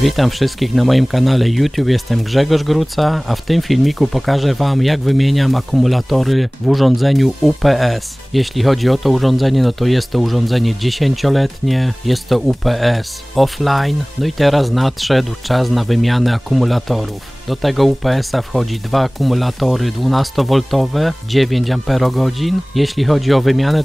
Witam wszystkich na moim kanale YouTube, jestem Grzegorz Gruca, a w tym filmiku pokażę Wam jak wymieniam akumulatory w urządzeniu UPS. Jeśli chodzi o to urządzenie, no to jest to urządzenie 10-letnie, jest to UPS offline, no i teraz nadszedł czas na wymianę akumulatorów. Do tego UPS-a wchodzi dwa akumulatory 12V 9 Ah. Jeśli chodzi o wymianę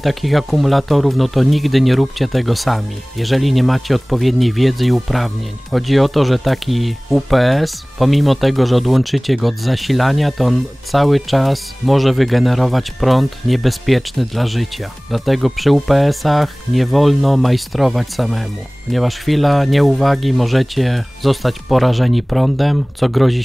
takich akumulatorów, no to nigdy nie róbcie tego sami, jeżeli nie macie odpowiedniej wiedzy i uprawnień. Chodzi o to, że taki UPS, pomimo tego, że odłączycie go od zasilania, to on cały czas może wygenerować prąd niebezpieczny dla życia. Dlatego przy UPS-ach nie wolno majstrować samemu, ponieważ chwila nieuwagi możecie zostać porażeni prądem, co grozi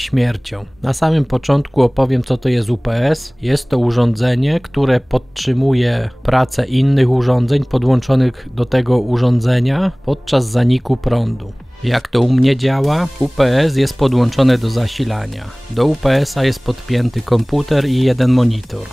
śmiercią. Na samym początku opowiem co to jest UPS. Jest to urządzenie, które podtrzymuje pracę innych urządzeń podłączonych do tego urządzenia podczas zaniku prądu. Jak to u mnie działa? UPS jest podłączone do zasilania. Do UPS-a jest podpięty komputer i jeden monitor.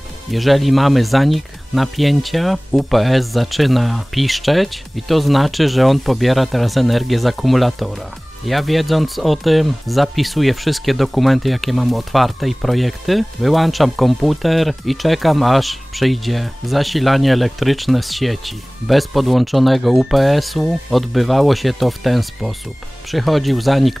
Jeżeli mamy zanik napięcia, UPS zaczyna piszczeć i to znaczy, że on pobiera teraz energię z akumulatora. Ja wiedząc o tym, zapisuję wszystkie dokumenty, jakie mam otwarte i projekty, wyłączam komputer i czekam aż przyjdzie zasilanie elektryczne z sieci. Bez podłączonego UPS-u odbywało się to w ten sposób przychodził zanik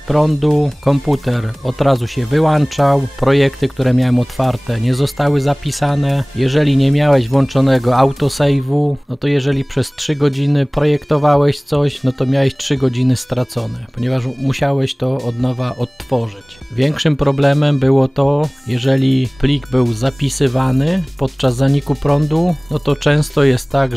prądu, komputer od razu się wyłączał, projekty, które miałem otwarte nie zostały zapisane. Jeżeli nie miałeś włączonego autosave'u, no to jeżeli przez 3 godziny projektowałeś coś, no to miałeś 3 godziny stracone, ponieważ musiałeś to od nowa odtworzyć. Większym problemem było to, jeżeli plik był zapisywany podczas zaniku prądu, no to często jest tak,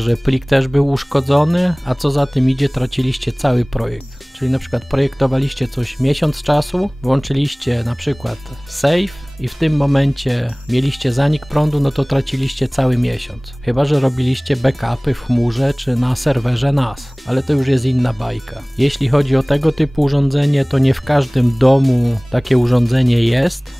że plik też był uszkodzony, a co za tym idzie, traciliście cały projekt. Czyli na przykład projektowaliście coś miesiąc czasu, włączyliście na przykład save, i w tym momencie mieliście zanik prądu, no to traciliście cały miesiąc. Chyba, że robiliście backupy w chmurze czy na serwerze NAS, ale to już jest inna bajka. Jeśli chodzi o tego typu urządzenie, to nie w każdym domu takie urządzenie jest.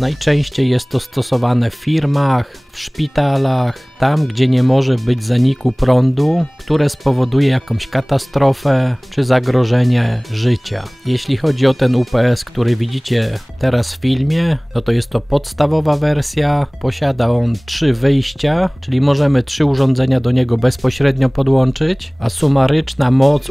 Najczęściej jest to stosowane w firmach, w szpitalach, tam gdzie nie może być zaniku prądu, które spowoduje jakąś katastrofę czy zagrożenie życia. Jeśli chodzi o ten UPS, który widzicie teraz w filmie, no to jest to podstawowa wersja. Posiada on trzy wyjścia, czyli możemy trzy urządzenia do niego bezpośrednio podłączyć, a sumaryczna moc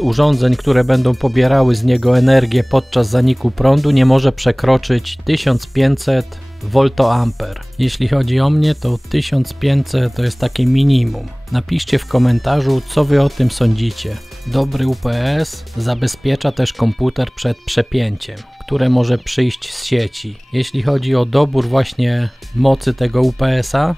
urządzeń, które będą pobierały z niego energię podczas zaniku prądu nie może przekroczyć 1500 voltoamper. Jeśli chodzi o mnie, to 1500 to jest takie minimum. Napiszcie w komentarzu, co wy o tym sądzicie. Dobry UPS zabezpiecza też komputer przed przepięciem które może przyjść z sieci. Jeśli chodzi o dobór właśnie mocy tego UPS-a,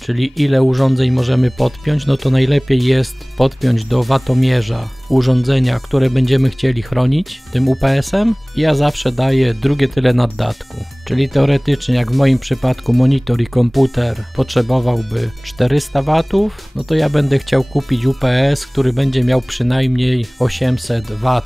czyli ile urządzeń możemy podpiąć, no to najlepiej jest podpiąć do watomierza urządzenia, które będziemy chcieli chronić tym UPS-em. Ja zawsze daję drugie tyle naddatku. Czyli teoretycznie, jak w moim przypadku monitor i komputer potrzebowałby 400 W, no to ja będę chciał kupić UPS, który będzie miał przynajmniej 800 W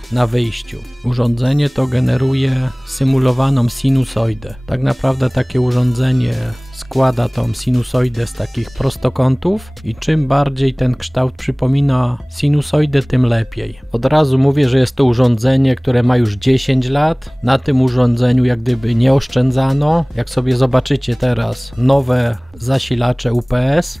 na wyjściu. Urządzenie to generuje symulowaną sinusoidę. Tak naprawdę takie urządzenie składa tą sinusoidę z takich prostokątów i czym bardziej ten kształt przypomina sinusoidę, tym lepiej. Od razu mówię, że jest to urządzenie, które ma już 10 lat. Na tym urządzeniu jak gdyby nie oszczędzano. Jak sobie zobaczycie teraz nowe zasilacze UPS,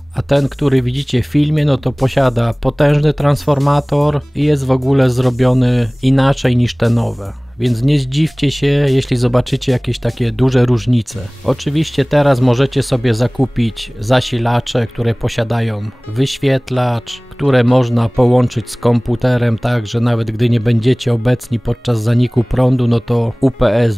a ten, który widzicie w filmie, no to posiada potężny transformator i jest w ogóle zrobiony inaczej niż te nowe więc nie zdziwcie się, jeśli zobaczycie jakieś takie duże różnice. Oczywiście teraz możecie sobie zakupić zasilacze, które posiadają wyświetlacz, które można połączyć z komputerem tak, że nawet gdy nie będziecie obecni podczas zaniku prądu, no to UPS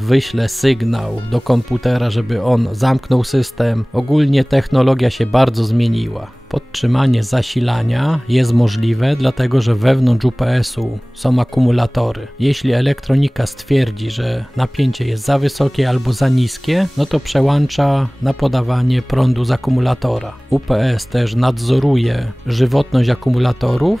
wyśle sygnał do komputera, żeby on zamknął system. Ogólnie technologia się bardzo zmieniła podtrzymanie zasilania jest możliwe, dlatego że wewnątrz UPS-u są akumulatory. Jeśli elektronika stwierdzi, że napięcie jest za wysokie albo za niskie, no to przełącza na podawanie prądu z akumulatora. UPS też nadzoruje żywotność akumulatorów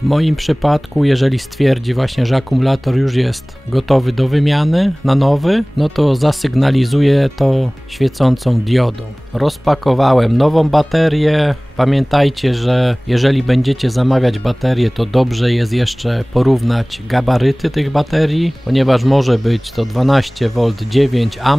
w moim przypadku, jeżeli stwierdzi właśnie, że akumulator już jest gotowy do wymiany na nowy, no to zasygnalizuje to świecącą diodą. Rozpakowałem nową baterię, Pamiętajcie, że jeżeli będziecie zamawiać baterie, to dobrze jest jeszcze porównać gabaryty tych baterii, ponieważ może być to 12V 9 Ah,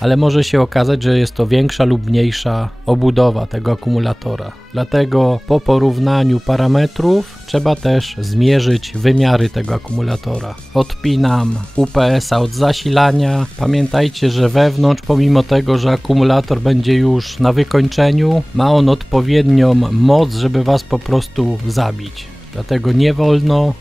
ale może się okazać, że jest to większa lub mniejsza obudowa tego akumulatora. Dlatego po porównaniu parametrów trzeba też zmierzyć wymiary tego akumulatora. Odpinam UPS-a od zasilania. Pamiętajcie, że wewnątrz, pomimo tego, że akumulator będzie już na wykończeniu, ma on odpowiednią moc, żeby Was po prostu zabić. Dlatego nie wolno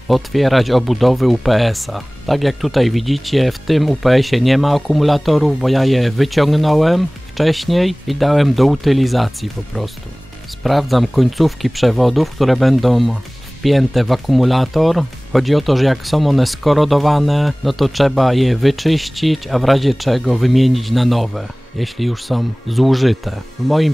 otwierać obudowy UPS-a. Tak jak tutaj widzicie, w tym UPS-ie nie ma akumulatorów, bo ja je wyciągnąłem wcześniej i dałem do utylizacji po prostu. Sprawdzam końcówki przewodów, które będą wpięte w akumulator. Chodzi o to, że jak są one skorodowane, no to trzeba je wyczyścić, a w razie czego wymienić na nowe, jeśli już są zużyte. W moim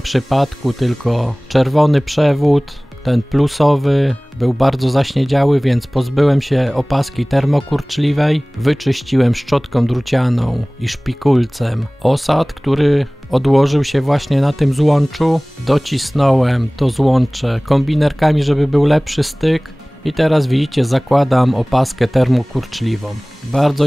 przypadku tylko czerwony przewód, ten plusowy był bardzo zaśniedziały, więc pozbyłem się opaski termokurczliwej, wyczyściłem szczotką drucianą i szpikulcem osad, który odłożył się właśnie na tym złączu. Docisnąłem to złącze kombinerkami, żeby był lepszy styk. I teraz widzicie, zakładam opaskę termokurczliwą. Bardzo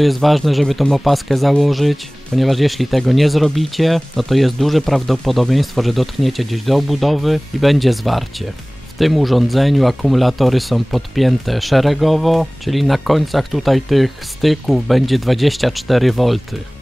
jest ważne, żeby tą opaskę założyć, ponieważ jeśli tego nie zrobicie, no to jest duże prawdopodobieństwo, że dotkniecie gdzieś do obudowy i będzie zwarcie. Tym urządzeniu akumulatory są podpięte szeregowo, czyli na końcach tutaj tych styków będzie 24V.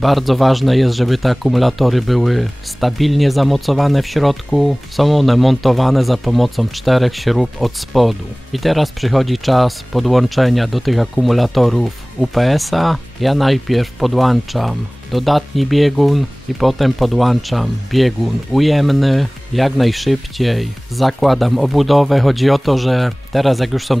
Bardzo ważne jest, żeby te akumulatory były stabilnie zamocowane w środku. Są one montowane za pomocą czterech śrub od spodu. I teraz przychodzi czas podłączenia do tych akumulatorów UPS-a. Ja najpierw podłączam dodatni biegun i potem podłączam biegun ujemny. Jak najszybciej zakładam obudowę. Chodzi o to, że teraz jak już są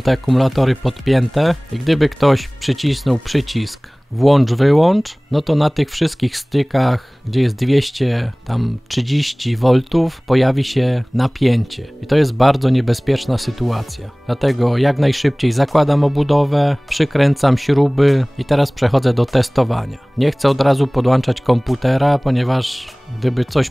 te akumulatory podpięte i gdyby ktoś przycisnął przycisk włącz wyłącz, no to na tych wszystkich stykach, gdzie jest 200 tam 30 V pojawi się napięcie i to jest bardzo niebezpieczna sytuacja. Dlatego jak najszybciej zakładam obudowę, przykręcam śruby i teraz przechodzę do testowania. Nie chcę od razu podłączać komputera, ponieważ gdyby coś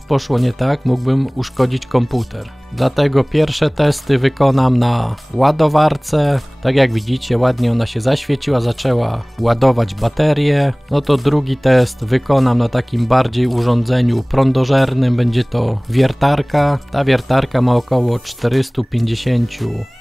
poszło nie tak, mógłbym uszkodzić komputer. Dlatego pierwsze testy wykonam na ładowarce. Tak jak widzicie, ładnie ona się zaświeciła, zaczęła ładować baterię. No to drugi test wykonam na takim bardziej urządzeniu prądożernym. Będzie to wiertarka. Ta wiertarka ma około 450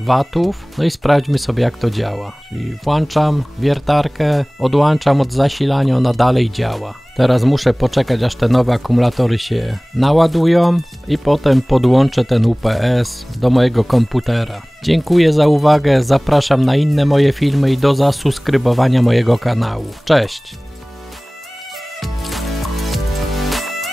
watów. No i sprawdźmy sobie jak to działa. Czyli włączam wiertarkę, odłączam od zasilania, ona dalej działa. Teraz muszę poczekać aż te nowe akumulatory się naładują i potem podłączę ten UPS do mojego komputera. Dziękuję za uwagę, zapraszam na inne moje filmy i do zasubskrybowania mojego kanału. Cześć!